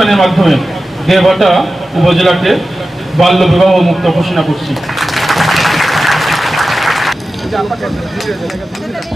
অনুষ্ঠানের মাধ্যমে দেবহাটা উপজেলাকে বাল্য বিবাহ মুক্ত ঘোষণা করছি।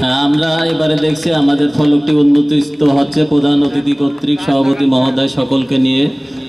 হ্যাঁ, আমরা এবারে দেখছি আমাদের ফলকটি উন্মোচিত হচ্ছে প্রধান অতিথি কর্তৃক সভাপতি মহোদয় সকলকে নিয়ে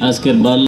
আজকের বাল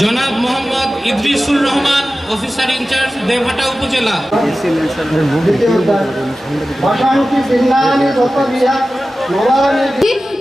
জনাব Mohammad Idrisur Rahman officer in charge দেবহাটা উপজেলা।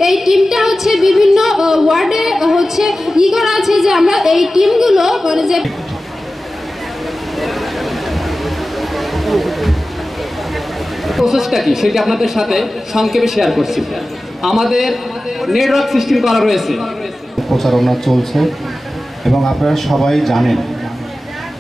এই টিমটা হচ্ছে বিভিন্ন ই করা আছে যে আমরা এই টিমগুলো মানে যে প্রসেসটা কি? সেটি আপনাদের সাথে সংক্ষেপে শেয়ার করছি। আমাদের নেটওয়ার্ক সিস্টেম করা রয়েছে। প্রচারণা চলছে এবং আপনারা সবাই জানেন।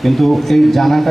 কিন্তু এই জানাটা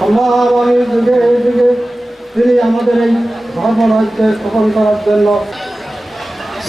এই আমাদের এই ধর্মরাজ্যে স্থাপন করার জন্য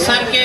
স্যারকে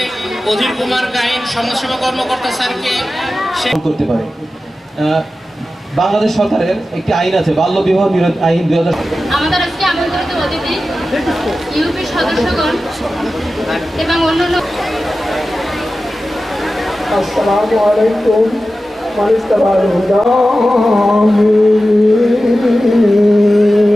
অধীর কুমার গাইন সমাজসেবা কর্মকর্তা স্যারকে করতে পারে। বাংলাদেশ সরকারের একটি আইন আছে বাল্য বিবাহ নিরোধ আইন দুই হাজার আমাদের আজকে আমন্ত্রিত অতিথি ইউপি সদস্যগণ এবং অন্যান্য আসসালামু আলাইকুম মানিস্তাবাদ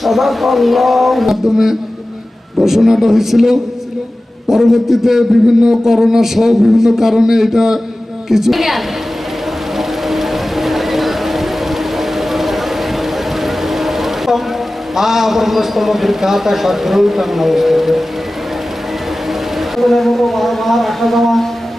সদাকল্লাহ। মাধ্যমে ঘোষণাটা হয়েছিল পরবর্তীতে বিভিন্ন করোনা সহ বিভিন্ন কারণে এটা কিছু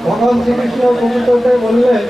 ভগবান শ্রীকৃষ্ণ বললেন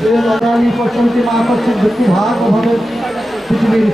যে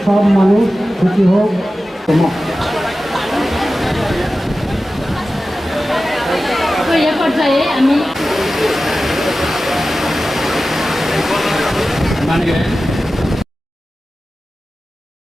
সব মানুষ সুখী হোক 阿妹。